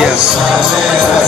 Yeah,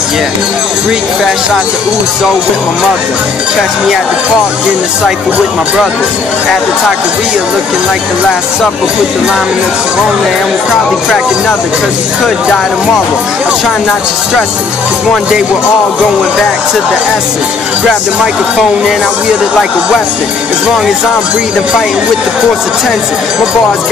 Yeah. Greek Fest shot to ouzo with my mother. Catch me at the park in the cipher with my brothers. At the taqueria looking like the last supper. Put the lime in the corona and we'll probably crack another cause we could die tomorrow. I try not to stress it cause one day we're all going back to the essence. Grab the microphone and I wield it like a weapon. As long as I'm breathing, fighting with the force of Tenzin. My bars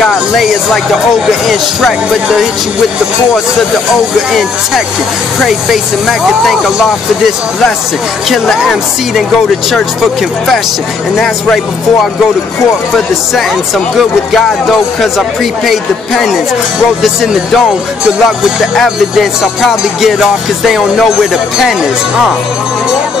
got layers like the ogre in Shrek, but they'll hit you with the force of the ogre in Tekken. Pray face and Mecca, thank Allah for this blessing. Kill the MC, then go to church for confession. And that's right before I go to court for the sentence. I'm good with God though, cause I prepaid the penance. Wrote this in the dome, good luck with the evidence. I'll probably get off cause they don't know where the pen is. Uh.